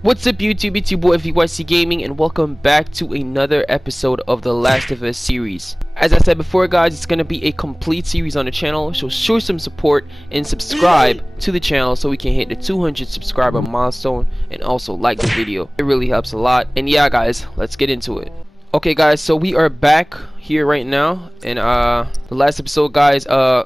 What's up YouTube, it's your boy VYC Gaming and welcome back to another episode of the Last of Us series. As I said before guys, it's going to be a complete series on the channel, so show some support and subscribe to the channel so we can hit the 200 subscriber milestone and also like the video. It really helps a lot. And yeah guys, let's get into it. Okay guys, so we are back here right now and uh the last episode guys, uh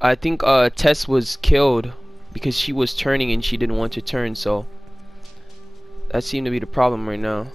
I think uh Tess was killed because she was turning and she didn't want to turn so that seemed to be the problem right now.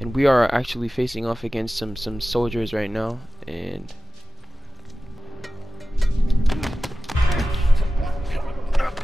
And we are actually facing off against some some soldiers right now and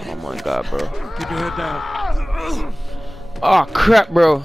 Oh my god, bro. Keep your head down. Oh crap, bro.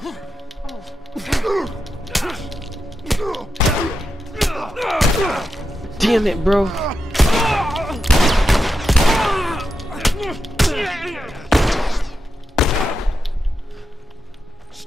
Damn it, bro.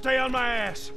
Stay on my ass.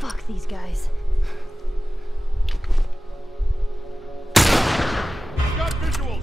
Fuck these guys. Got visuals.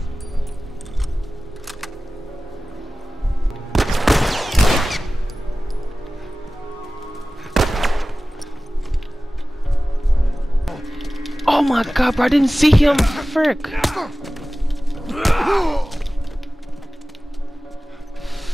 Oh my god, bro. I didn't see him. Frick.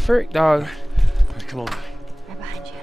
Frick, dog. Come on. Right behind you.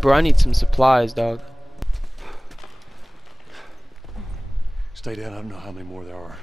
Bro, I need some supplies, dog. Stay down. I don't know how many more there are.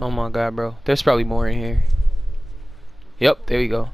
Oh my god, bro. There's probably more in here. Yep, there we go.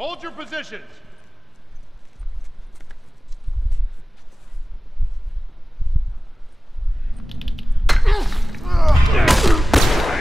Hold your positions. Ready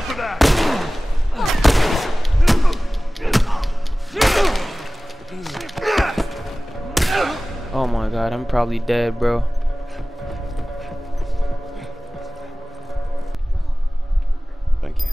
for that. Oh my god, I'm probably dead, bro. Thank you.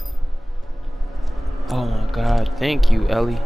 Oh my god, thank you, Ellie.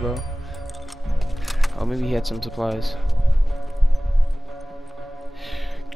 Bro. Oh, maybe he had some supplies.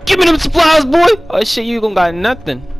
Give me them supplies, boy! Oh shit, you gonna got nothing. Nothing?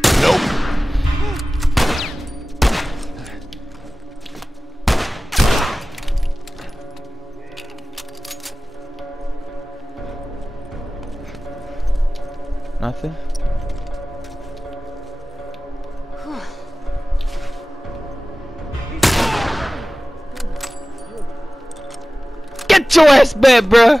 Your bruh!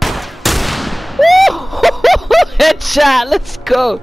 Headshot, let's go!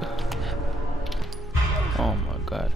Oh my god.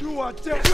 You are dead.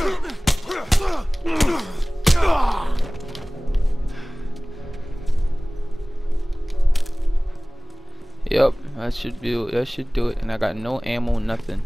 Yep, that should do that should do it. And I got no ammo, nothing.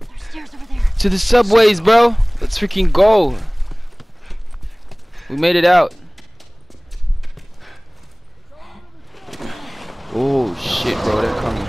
There's stairs over there. To the subways, bro! Let's freaking go! We made it out. Oh shit, bro, they're coming.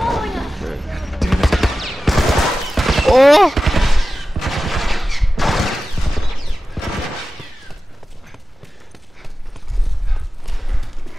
Oh!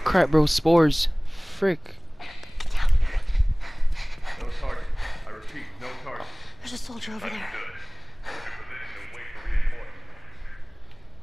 Crap, bro, spores. Frick. No target. I repeat, no target. There's a soldier over there.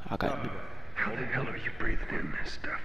I got. How the hell are you breathing in this stuff?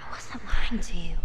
I wasn't lying to you.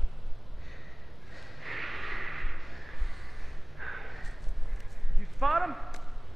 You spot him?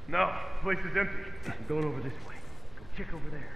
No, the place is empty. I'm going over this way. Go check over there.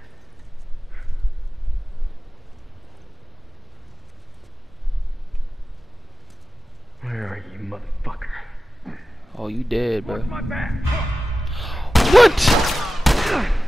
Where are you, motherfucker? Oh, you dead, bro. Watch my back. What?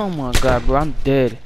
Oh my god, bro, I'm dead.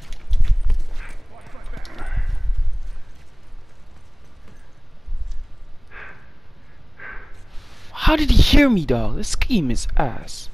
How did he hear me, dog? This scheme is ass.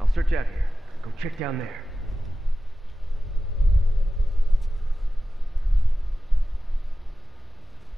I'll search out here. Go check down there.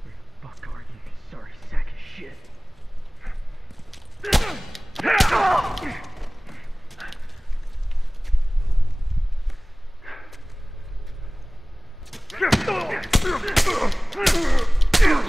Where the fuck are you sorry sack of shit?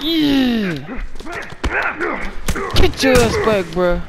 Yeah. Get your ass back, bro.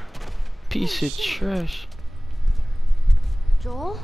Piece of trash. Joel?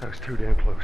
That was too damn close.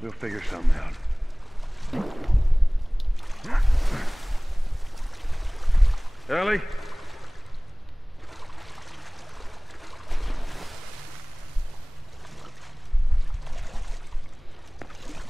We'll figure something out. Ellie?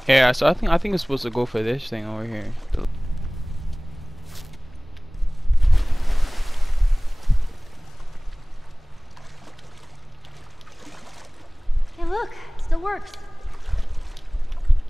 Yeah, so I think I think it's supposed to go for this thing over here Hey, look. It still works.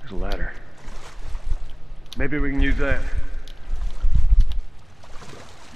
There's a ladder. Maybe we can use that.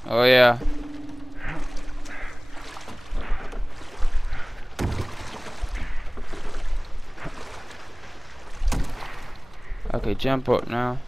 Oh yeah. Okay, jump up now.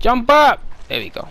Jump up! There we go.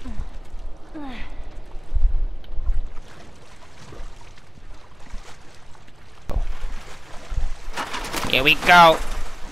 Here we go.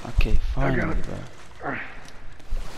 Okay, finally, bro.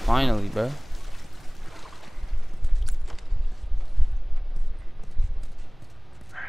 Finally, bro. Alright,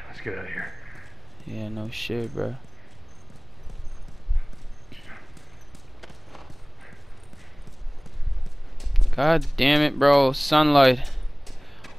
let's get out of here. Yeah, no shit, bro. God damn it, bro. Sunlight.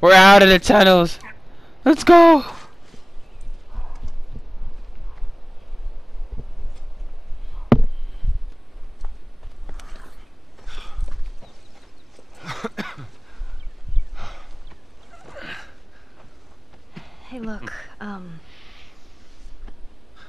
We're out of the tunnels. Let's go. Hey, look. Um.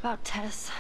About Tess.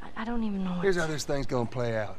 I, I don't even know what. Here's how this thing's gonna play out.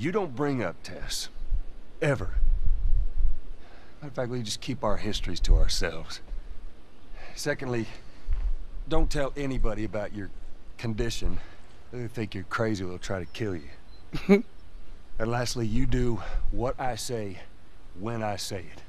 You don't bring up Tess. Ever. Matter of fact, we just keep our histories to ourselves. Secondly, don't tell anybody about your condition. They think you're crazy, they'll try to kill you. and lastly, you do what I say when I say it.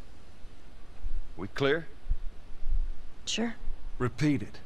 We clear? Sure. Repeat it.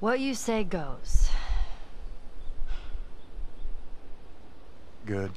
What you say goes. Good.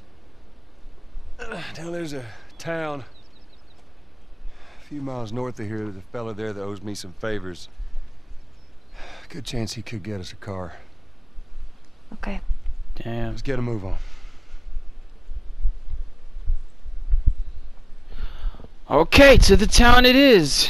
Now there's a town a few miles north of here. There's a fella there that owes me some favors. Good chance he could get us a car. Okay. Damn. Let's get a move on. Okay, to the town it is.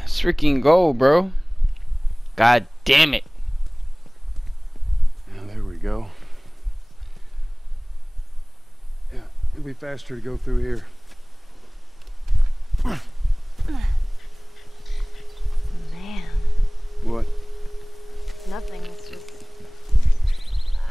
Let's freaking gold, bro. God damn it. Now, there we go. Yeah, it'll be faster to go through here. Man. What? Nothing. It's just.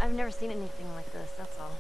I've never seen anything like this, that's all.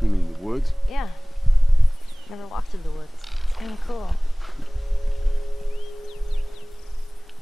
You mean the woods? Yeah. Never walked in the woods. It's kinda cool.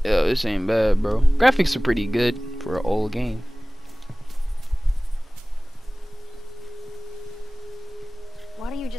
Yo, this ain't bad, bro. Graphics are pretty good for an old game. Why don't you just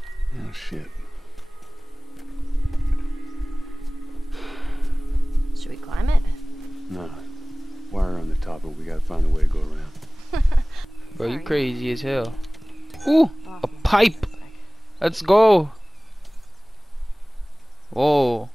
Oh, shit. Should we climb it? Nah. Wire on the top, but we gotta find a way to go around. Bro, you Sorry. crazy as hell. Ooh, a pipe. Let's go. Whoa.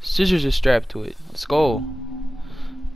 Scissors are strapped to it. Let's go.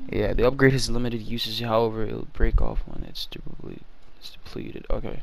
Yeah, the upgrade has limited uses, however, it'll break off when it's depleted. It's depleted. Okay.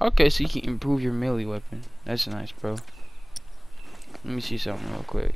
Okay, so you can improve your melee weapon. That's nice, bro. Let me see something real quick.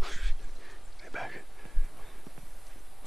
Stay back.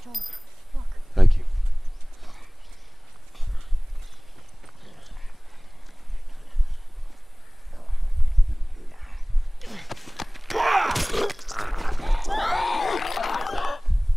Joel. Thank you.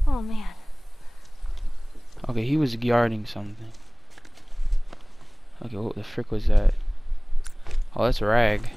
Oh man. Okay, he was guarding something. Okay, what the frick was that? Oh, that's a rag.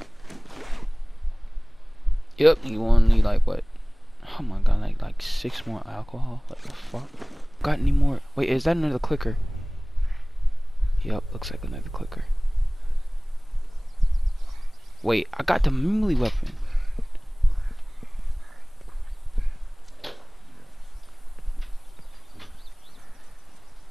Yep, you only like what? Oh my god, like like six more alcohol. Like the fuck? Got any more? Wait, is that another clicker? Yep, looks like another clicker. Wait, I got the melee weapon.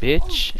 Bitch.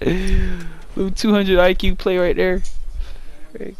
Little 200 IQ play right there. Frick.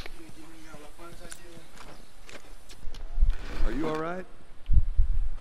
Are you alright?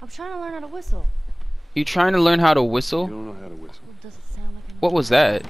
I'm trying to learn how to whistle. You trying to learn how to You whistle? don't know how to whistle. Well, does it sound like What was that?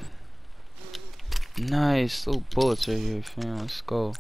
Nice little bullets right here, fam. Let's go.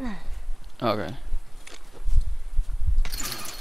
Okay.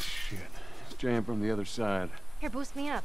Shit. It's jammed from the other side. Here, boost me up.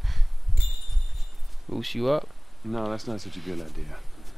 Boost you up. No, that's not such a good idea.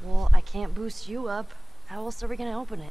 Well, I can't boost you up. How else are we gonna open it?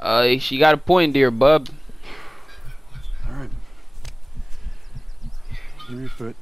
Uh, she got a point there, bub. Alright. Give me your foot.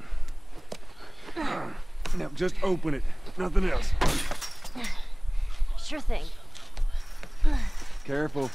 Now, just open it. Nothing else. Sure thing. Careful.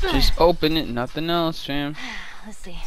Just open it, nothing else, fam. Let's see.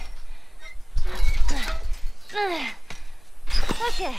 Okay.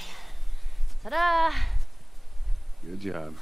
Ta-da! Good job.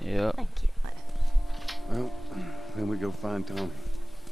Yep. Thank you. Well, then we go find Tommy.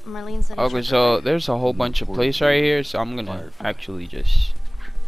Marlene said. Okay, so her- there's a whole bunch of place right here, so I'm gonna actually just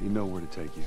You know where to take you.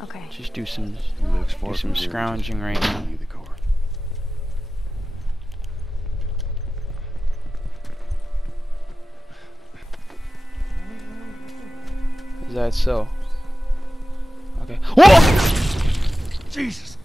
Oh, okay. just do some He lives far do some scrounging right now. That so? Okay. Whoa! Jesus!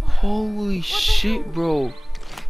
Holy shit, bro.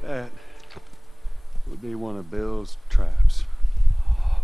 That would be one of Bill's traps.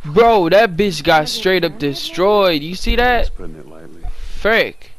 Bro, that bitch got straight up destroyed. You see that? Just putting it lightly. Frick.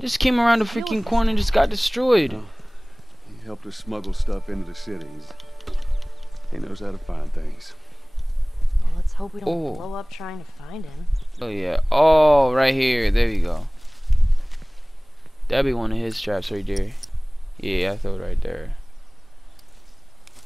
Just came around the freaking corner and just got destroyed. He helped us smuggle stuff into the cities. He knows how to find things. Well, let's hope we don't Oh. blow up trying to find him. Oh yeah. Oh, right here. There you go. That'd be one of his traps right there. Yeah, I throw it right there.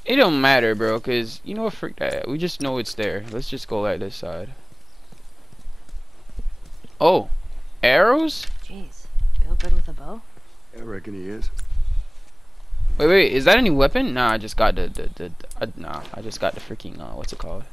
It don't matter, bro, cause you know what? Freak that. We just know it's there. Let's just go like this side. Oh, arrows? Jeez. Bill good with a bow? I reckon he is. Wait, wait. Is that any weapon? Nah, I just got the the, the, the uh, nah. I just got the freaking uh, what's it called?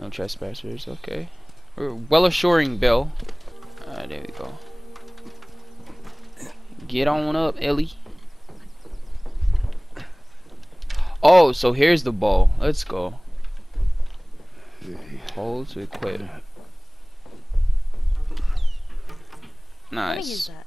No trespassers. Okay. We're well assuring Bill. Ah, there we go. Get on up, Ellie. Oh, so here's the ball. Let's go. Yeah, Hold to equip. Let me Nice. that.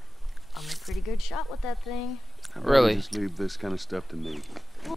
I'm a pretty good shot with that thing. Really? Just leave this kind of stuff to me.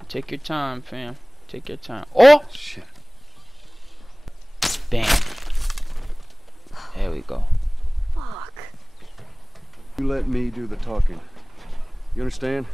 Take your time, fam. Take your time. Oh, Shit. Bam. There we go. Fuck. You let me do the talking. You understand?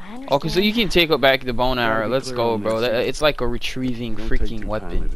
Understand. Okay, so you can take it back the bone arrow. Let's go, bro. That, it's like a retrieving Don't freaking weapon.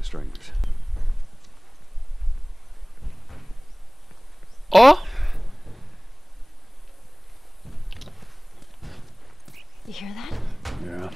Oh! You hear that? Yeah.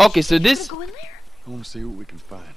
Okay, so this. Go in there. I want to see what we can find.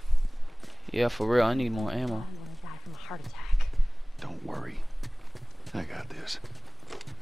Yeah, for real, I need more ammo. I'm gonna die from a heart attack. Don't worry. I got this.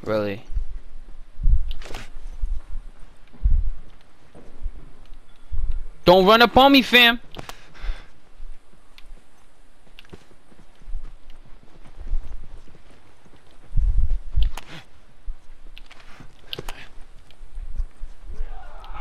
Really. Don't run up on me, fam.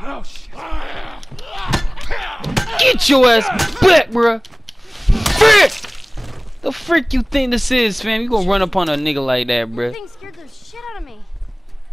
Oh shit! Get your ass back, bruh. Frick! The frick you think this is, fam? You gonna run up on a nigga like that, bruh? Thing scared the shit out of me.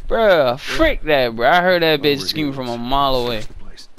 Bruh, frick that, bruh. I heard that bitch screaming from a mile away. Search the place.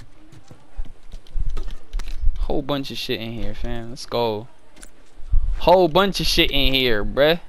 Whole bunch of shit in here, fam. Let's go. Whole bunch of shit in here, bruh.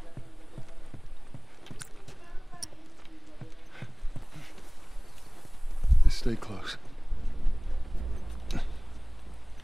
Stay close.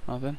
Nothing.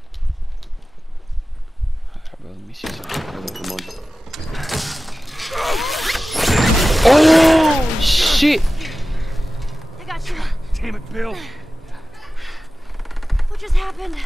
Alright, bro, let me see something. Oh shit! I got you. Damn it, Bill. What just happened?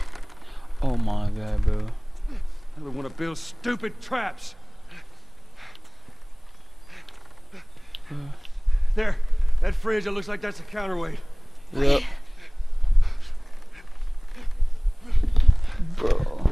Oh my god, bro. Another one of Bill's stupid traps. Uh. There. That fridge, it looks like that's a counterweight. Yep. Bro.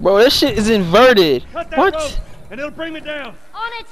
Bro, this shit is inverted. Cut that What? rope, and it'll bring me down. On it.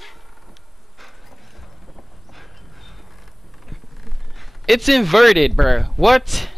It's inverted, bro. What?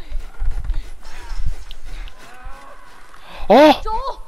Oh! Joel.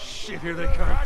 Shit, here they come.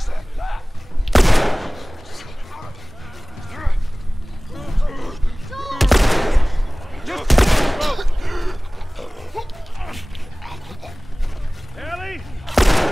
Ellie!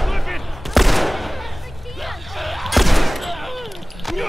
Look it! Get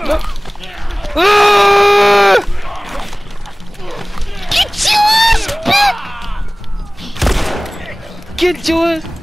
your ass back! Get your ass.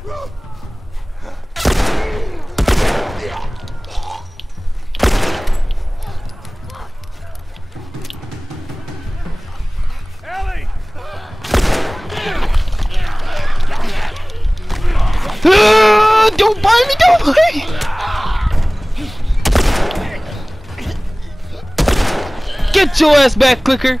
Get your ass back, clicker!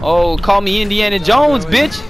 Oh, call me Indiana Jones, bitch!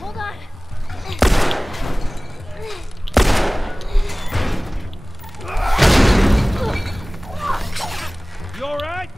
You alright?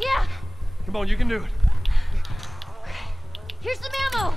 Yeah. Come on, you can do it. Here's some ammo.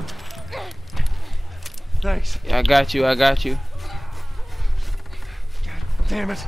Thanks. Yeah, I got you, I got you. God Damn it.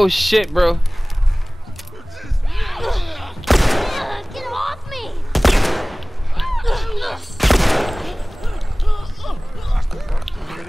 Oh shit, bro. Get off me.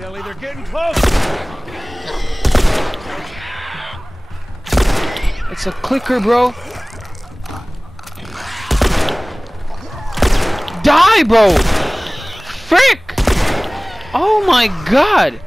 Ellie, they're getting close! It's a clicker, bro. Die, bro! Frick! Oh my god!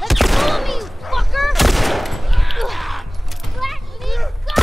Let go of me, you fucker. Ugh, Let me go.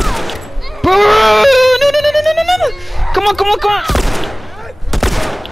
Bro! No, no, no, no, no, no, no, no! Come on, come on, come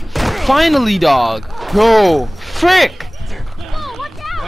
on! Finally, dog! Bro! Frick! Whoa, watch out.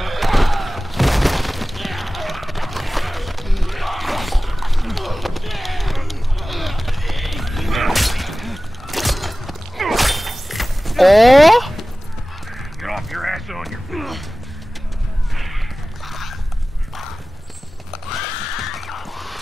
Oh!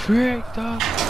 Frick, dog.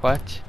What?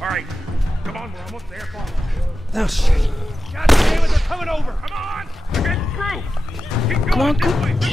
All right, come on, we're almost there. Follow. Oh, shit. God damn it, they're coming over! Keep going on, come- way! It's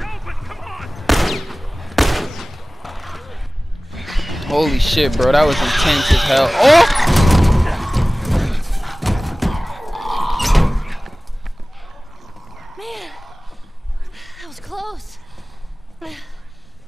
open! Come on! Holy shit, bro. That was intense as hell. Oh! Man, that was close.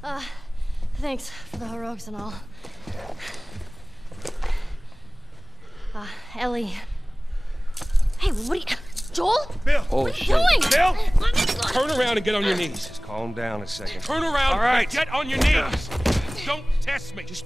Uh, thanks for the heroics and all. Uh, Ellie. Hey, what are you... Joel? Bill! Oh What are you oh, shit. doing? Bill! Let me go. Turn around and get on your knees. Just calm down a second. Turn around All right. and get on your knees. Don't test me. Just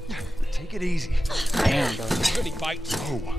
Take it easy. Damn, bro. any bites. Oh.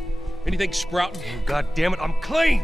Anything sprouting? Oh, God damn it, I'm clean!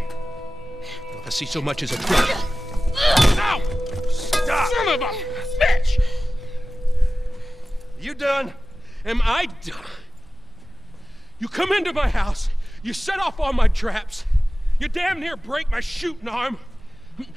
If I see so much as a prick. Ow! Stop! Son of a bitch! You done? Am I done? You come into my house, you set off all my traps, you damn near break my shooting arm.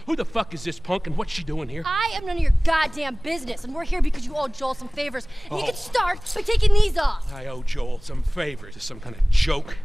Who the fuck is this punk and what's she doing here? I am none of your goddamn business, and we're here because you owe Joel some favors. And you Oh. can start by taking these off. I owe Joel some favors. Is some kind of joke?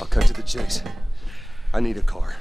I'll cut to the chase. I need a car.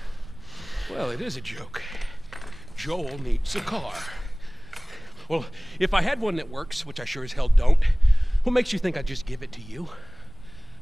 Well, it is a joke. Joel needs a car. Well, if I had one that works, which I sure as hell don't, what makes you think I'd just give it to you?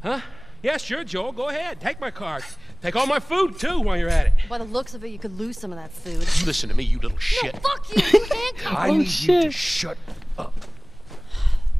Huh? Yeah, sure, Joel. Go ahead. Take my car. Take all my food, too, while you're at it. By the looks of it, you could lose some of that food. Listen to me, you little shit. No, fuck you! You handcuffed I Oh, need you to shut up.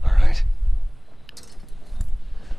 All right?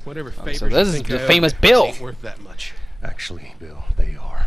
Whatever oh, so favors this you is the I owe famous you Bill. ain't worth that much. Actually, Bill, they are.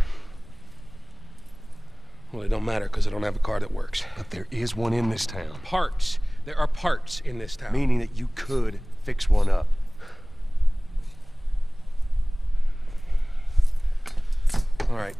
Well, it don't matter because I don't have a car that works. But there is one in this town. Parts. There are parts in this town. Meaning that you could fix one up. All right.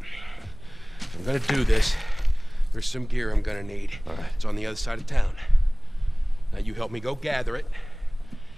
If I'm gonna do this, there's some gear I'm gonna need. All right. It's on the other side of town. Now you help me go gather it,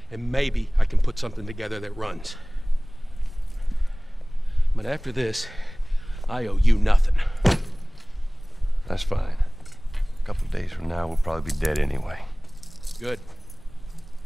and maybe I can put something together that runs. But after this, I owe you nothing. That's fine. A couple days from now, we'll probably be dead anyway. Good.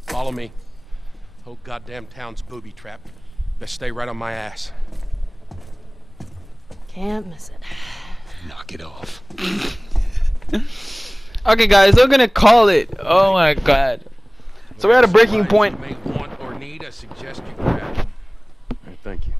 Follow me. Whole goddamn town's booby trapped. Best stay right on my ass. Can't miss it. Knock it off. Okay, guys, we're gonna call it. Oh my god. So we're at a breaking point. You may want or need, I suggest. All right, thank you.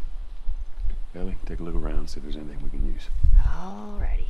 Ellie, take a look around, see if there's anything we can use. Alrighty.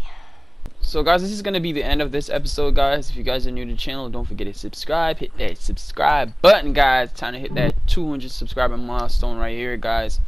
So guys, this is gonna be the end of this episode, guys. If you guys are new to the channel, don't forget to subscribe. Hit that subscribe button, guys. Time to hit that 200 subscriber milestone right here, guys.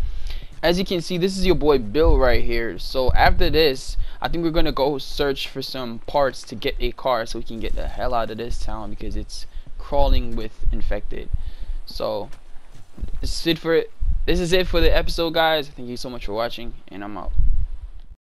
As you can see, this is your boy Bill right here. So after this, I think we're gonna go search for some parts to get a car so we can get the hell out of this town because it's crawling with infected. So this is it for it. This is it for the episode, guys. Thank you so much for watching, and I'm out.